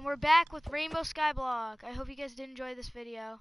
And we're back with Rainbow Skyblock. I hope you guys did enjoy this video.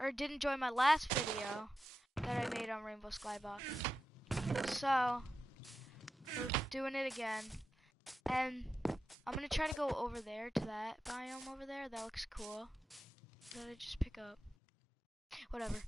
Or did enjoy my last video that I made on Rainbow Skyblock. So, we're doing it again. And I'm going to try to go over there to that biome over there. That looks cool. Did I just pick up? Whatever.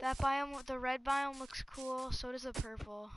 That biome, the red biome looks cool. So does the purple.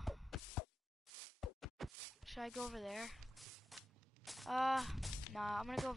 Should I go over there? Uh, nah, I'm gonna go.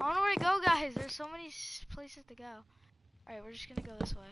I don't know where to go, guys. There's so many places to go. Alright, we're just gonna go this way.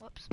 Whoops.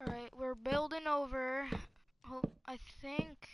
Alright, we're building over. Oh, I think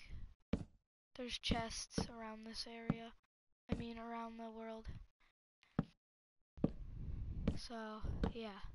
there's chests around this area. I mean, around the world. So, yeah.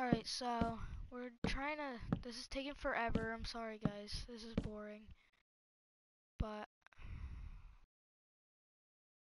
Alright, so we're trying to. This is taking forever. I'm sorry, guys. This is boring. But.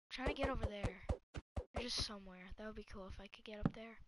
Trying to get over there. Or just somewhere. That would be cool if I could get up there.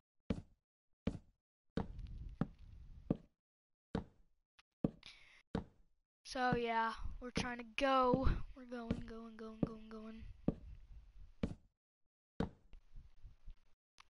So, yeah. We're trying to go. We're going, going, going, going, going.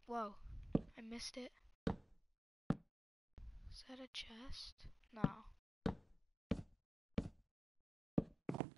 Whoa. I missed it. That a chest? No.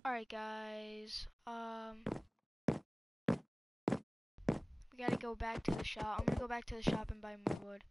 Alright guys, um, we gotta go back to the shop. I'm gonna go back to the shop and buy more wood.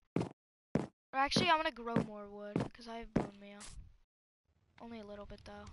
Or actually, I'm gonna grow more wood, because I have bone meal. Only a little bit though.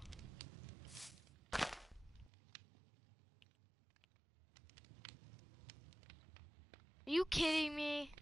Are you kidding me?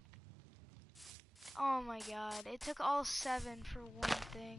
Oh my god, it took all seven for one thing.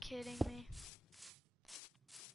Kidding me?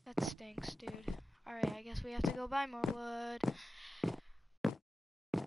That stinks, dude. Alright, I guess we have to go buy more wood.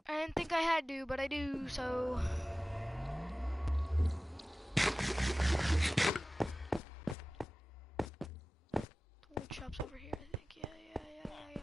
I didn't think I had to, but I do, so... Wood shop's over here, I think. Yeah, yeah, yeah, yeah, yeah.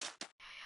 Yeah,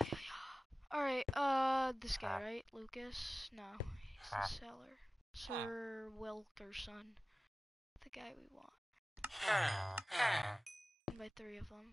yeah, yeah, yeah. Alright, uh, this guy, right? Lucas? No, he's the seller. Sir Wilkerson. The guy we want. Buy three of them.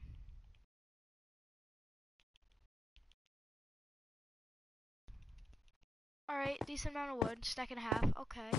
Alright, decent amount of wood, stack and a half, okay.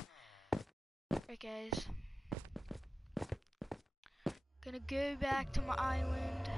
Alright guys. Gonna go back to my island.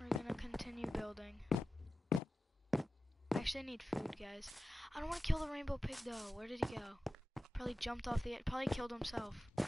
We're gonna continue building. Actually, I need food, guys. I don't want to kill the rainbow pig, though. Where did he go? Probably jumped off the... Probably killed himself.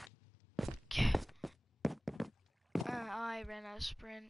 Uh, I ran out of sprint.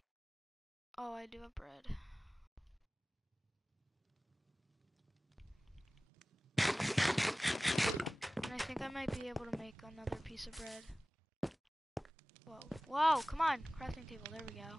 Oh, I do have bread. And I think I might be able to make another piece of bread. Whoa. Whoa, come on. Crafting table. There we go.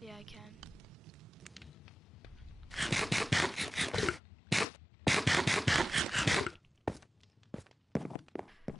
Yeah, I can.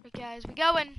Right, guys, we going.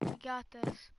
We got this.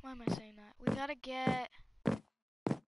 Why am I saying that? We gotta get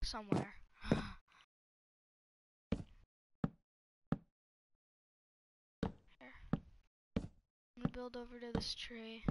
somewhere. Build over to this tree.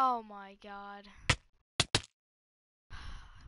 Oh my god.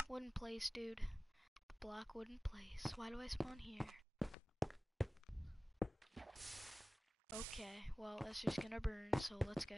Wooden place, dude. Block wooden place. Why do I spawn here? Okay, well, that's just gonna burn, so let's go.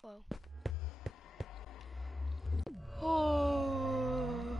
Whoa. Oh.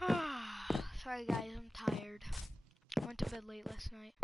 Sorry guys, I'm tired. I went to bed late last night.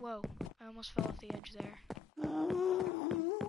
Whoa, I almost fell off the edge there.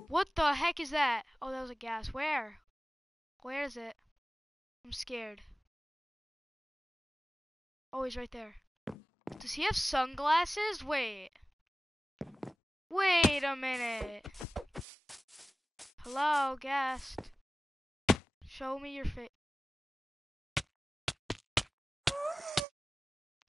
What the heck is that? Oh, that was a ghast. Where? Where is it? I'm scared. Oh, he's right there. Does he have sunglasses? Wait. Wait a minute. Hello, ghast. Show me your face.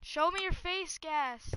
Show me your face, ghast.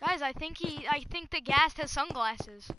Guys, I think he, I think the ghast has sunglasses.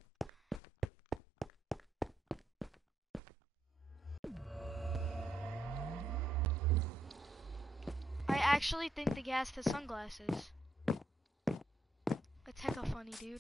I actually think the ghast has sunglasses. That's hecka funny, dude.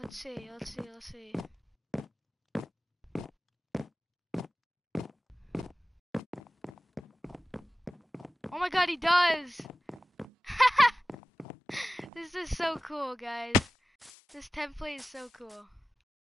Let's see, let's see, let's see. Oh my god, he does! this is so cool, guys. This template is so cool.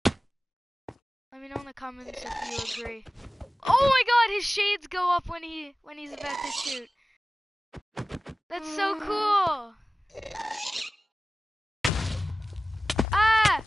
Let me know in the comments if you agree. Oh my god, his shades go up when he when he's about to shoot. That's so mm. cool. Ah!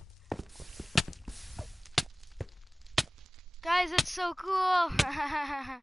Guys, that's so cool. I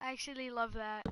actually love that.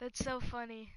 That's so funny.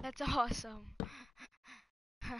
That's awesome.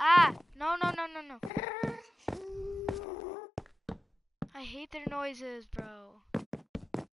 ah! No, no, no, no, no. I hate their noises, bro.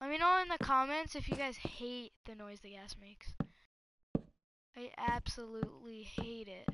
Let me know in the comments if you guys hate the noise the ghast makes. I absolutely hate it.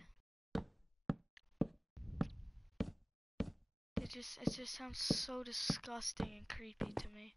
It just it just sounds so disgusting and creepy to me.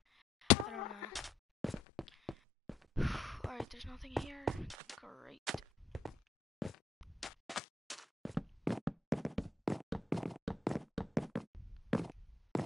I don't know. Alright, there's nothing here. Great.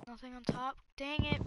Nothing on top. Dang it.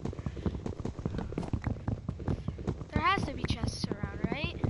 There has to be chests around, right?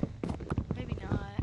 Maybe not.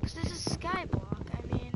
Because this is skyblock. I mean,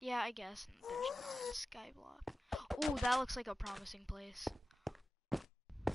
yeah, I guess there's skyblock. Ooh, that looks like a promising place.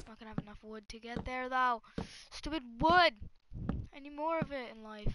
Not gonna have enough wood to get there, though. Stupid wood! I need more of it in life.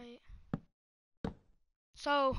Right. So,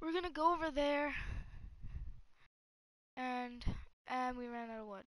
we're gonna go over there and and we ran out of wood.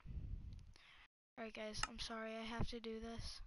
Alright guys, I'm sorry I have to do this.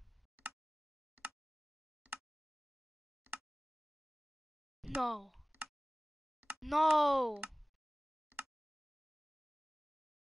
No. No.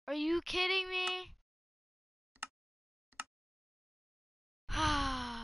Are you kidding me? okay. Ah.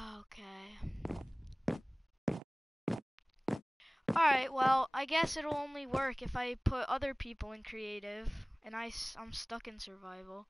Alright, well, I guess it'll only work if I put other people in creative and I, I'm stuck in survival.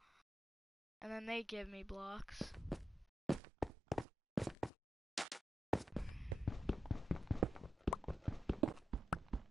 And then they give me blocks.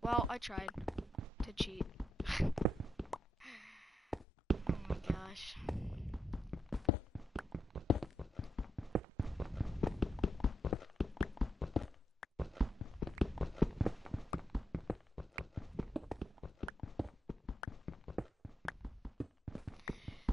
Well, I tried to cheat. oh my gosh.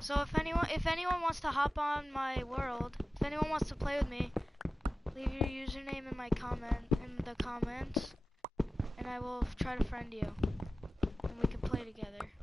So if anyone if anyone wants to hop on my world, if anyone wants to play with me, leave your username in my comment in the comments and I will try to friend you. And we can play together.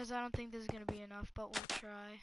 Guys, I don't think this is going to be enough, but we'll try.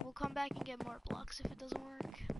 We'll come back and get more blocks if it doesn't work.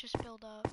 Just build up.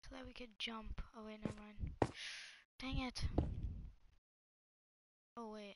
So that we could jump. Oh wait, never mind. Dang it. Oh wait.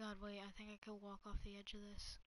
God, wait, I think I could walk off the edge of this.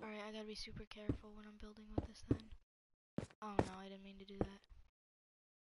Alright, I gotta be super careful when I'm building with this then. Oh no, I didn't mean to do that.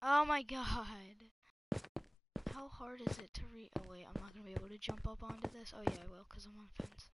Oh my god! How hard is it to re- Oh wait, I'm not gonna be able to jump up onto this. Oh yeah, I will, because I'm on fence.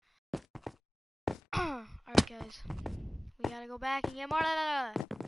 Alright guys. We gotta go back and get more,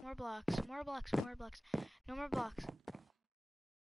more blocks, more blocks, more blocks. No more blocks.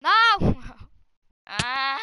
No! ah!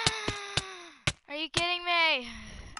Are you kidding me?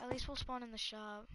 At least we'll spawn in the shop.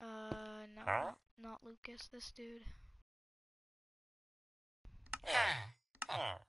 Uh, no, Huh? not Lucas, this dude. Alright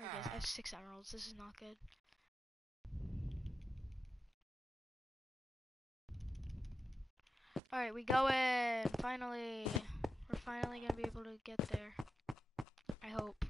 guys, I have six emeralds. This is not good. Alright, we go in. Finally. We're finally gonna be able to get there. I hope.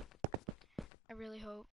I really hope.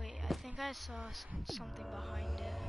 Wait, I think I saw something behind it.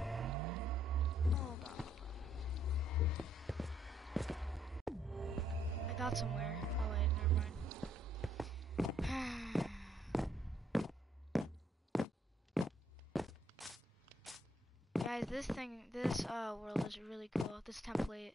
This thing, this uh, world is really cool. This template.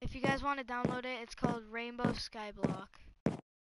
If you guys want to download it, it's called Rainbow Skyblock.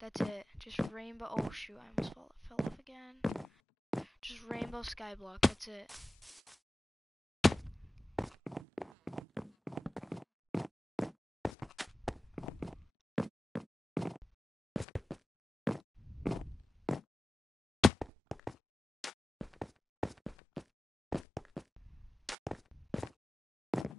That's it. Just Rainbow. Oh shoot, I almost fall, fell off again. Just Rainbow Skyblock. That's it.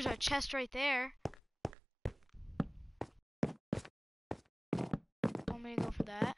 There's a chest right there. Want me to go for that?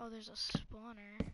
Oh, there's a spawner.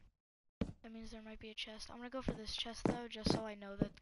That means there might be a chest. I'm gonna go for this chest though, just so I know that,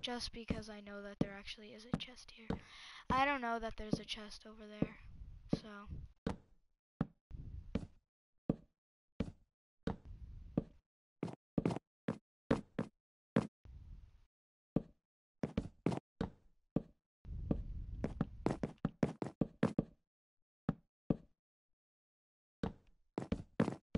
just because I know that there actually is a chest here. I don't know that there's a chest over there, so.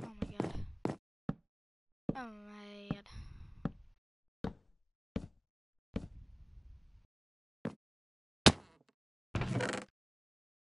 Oh my god. Oh my god.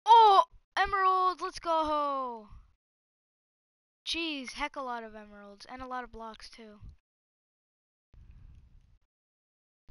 Oh! Emeralds! Let's go! Jeez, heck a lot of emeralds. And a lot of blocks too.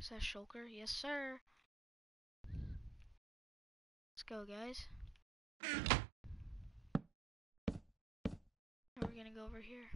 Is that shulker? Yes, sir. Let's go, guys. We're gonna go over here.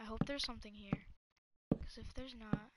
I hope there's something here. Because if there's not,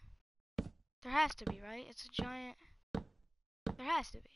there has to be, right? It's a giant. There has to be.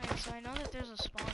Alright, so I know that there's a spawner.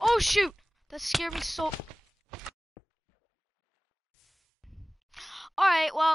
Oh shoot! That scared me so.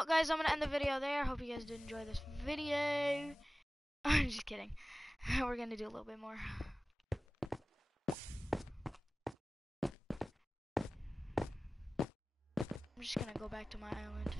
Guys, I'm gonna end the video there. Hope you guys did enjoy this video. I'm just kidding. We're gonna do a little bit more. I'm just gonna go back to my island.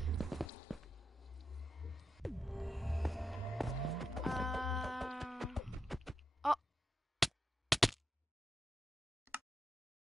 Uh, oh.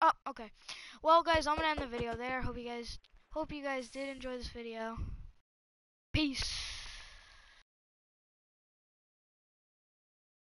Oh, okay. Well, guys, I'm gonna end the video there. Hope you guys, hope you guys did enjoy this video. Peace.